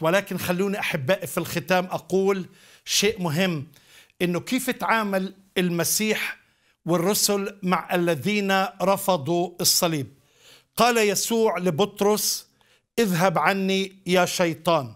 ولكن خلوني أحبائي في الختام أقول شيء مهم إنه كيف تعامل المسيح والرسل مع الذين رفضوا الصليب؟ قال يسوع لبطرس اذهب عني يا شيطان.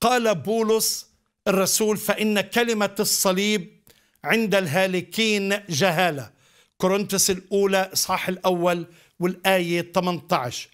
قال بولس الرسول فإن كلمة الصليب عند الهالكين جهالة. كورنثوس الأولى إصحاح الأول والآية 18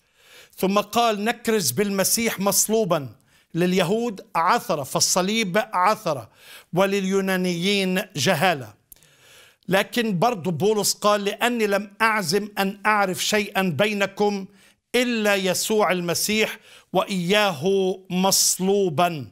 ثم قال نكرز بالمسيح مصلوبا. لليهود عثرة فالصليب عثرة ولليونانيين جهالة. لكن برضو بولس قال لأني لم أعزم أن أعرف شيئا بينكم إلا يسوع المسيح وإياه مصلوبا.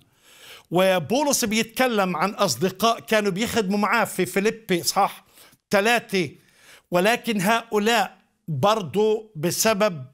وبولس بيتكلم عن أصدقاء كانوا بيخدموا معاه في فيليبي صح؟ ثلاثة. ولكن هؤلاء برضو بسبب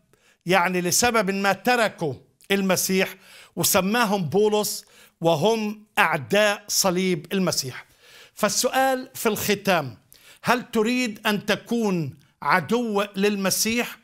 يعني لسبب ما تركوا. المسيح وسماهم بولس وهم أعداء صليب المسيح. فالسؤال في الختام هل تريد أن تكون عدو للمسيح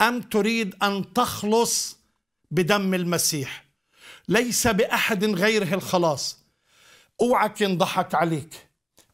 أم تريد أن تخلص بدم المسيح؟ ليس بأحد غيره الخلاص. أوعك ينضحك عليك.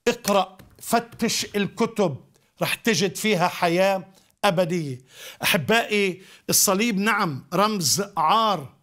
اقرأ فتش الكتب رح تجد فيها حياة أبدية أحبائي الصليب نعم رمز عار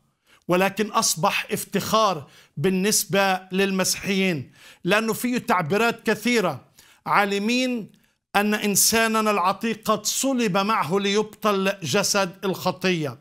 ولكن أصبح افتخار بالنسبة للمسيحيين لأنه فيه تعبيرات كثيرة. عالمين أن إنساننا العتيق قد صلب معه ليبطل جسد الخطية.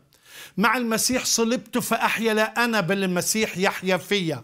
مع المسيح صلبت فأحيا لا أنا بل المسيح يحيا فيا.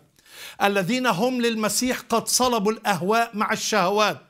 الذين هم للمسيح قد صلبوا الأهواء مع الشهوات.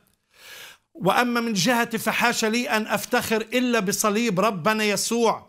وأما من جهتي فحاش لي أن أفتخر إلا بصليب ربنا يسوع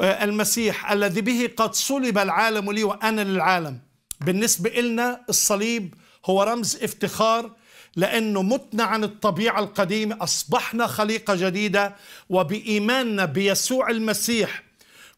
المسيح الذي به قد صلب العالم لي وأنا للعالم. بالنسبة إلنا الصليب هو رمز افتخار لأنه متنا عن الطبيعة القديمة أصبحنا خليقة جديدة وبإيماننا بيسوع المسيح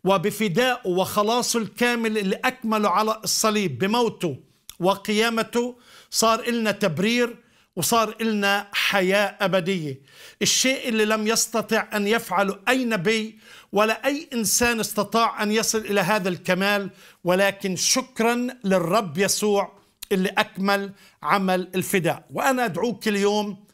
وبفدائه وخلاصه الكامل اللي أكمله على الصليب بموته وقيامته صار إلنا تبرير وصار إلنا حياة أبدية. الشيء اللي لم يستطع أن يفعله أي نبي ولا أي إنسان استطاع أن يصل إلى هذا الكمال ولكن شكرا للرب يسوع اللي أكمل عمل الفداء. وأنا أدعوك اليوم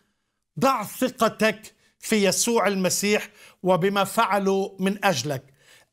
ضع ثقتك في يسوع المسيح وبما فعله من أجلك.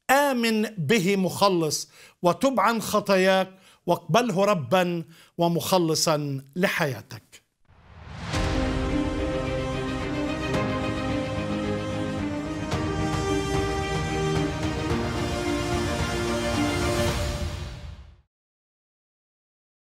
آمن به مخلص وتب عن خطاياك واقبله ربا ومخلصا لحياتك.